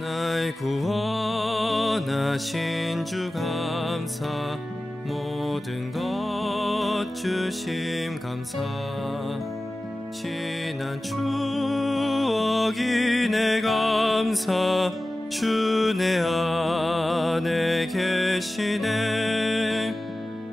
나의 구원하신 주 감사 모든 것 주심 감사. 지난 추억이 내 감사 주 내 안에 계시네.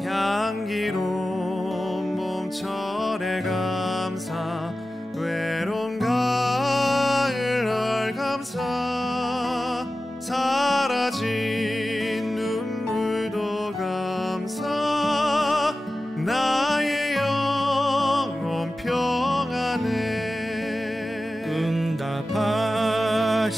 향기로운 봄철에 가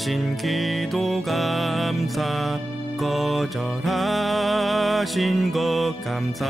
하신 기도 감사 거절하신 것 감사.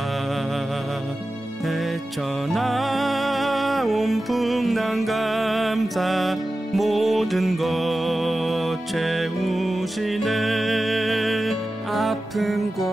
헤쳐나온 풍랑 감사 모든 것 채우시네. 아픔과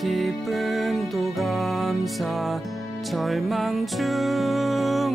기쁨도 감사 절망 중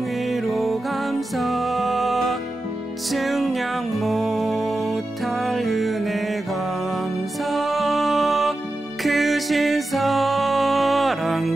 위로 감사. 증량 못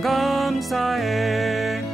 감사해.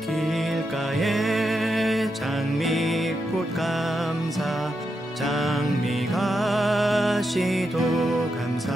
길가에 장미꽃 감사 장미가 시도 감사.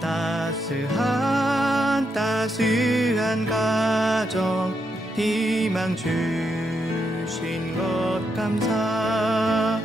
따스한 따스한 가정 희망 주신 것 감사.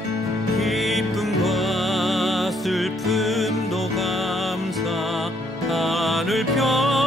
기쁨과 슬픔도 감사. 하늘 평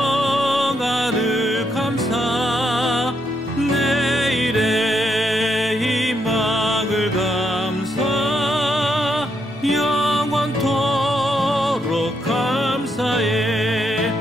영원토록 감사해.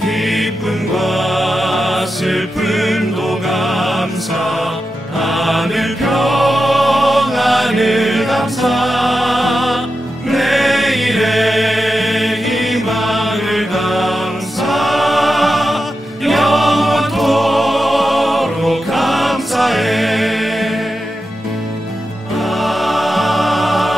기쁨과 슬픔도 감사. 하늘 평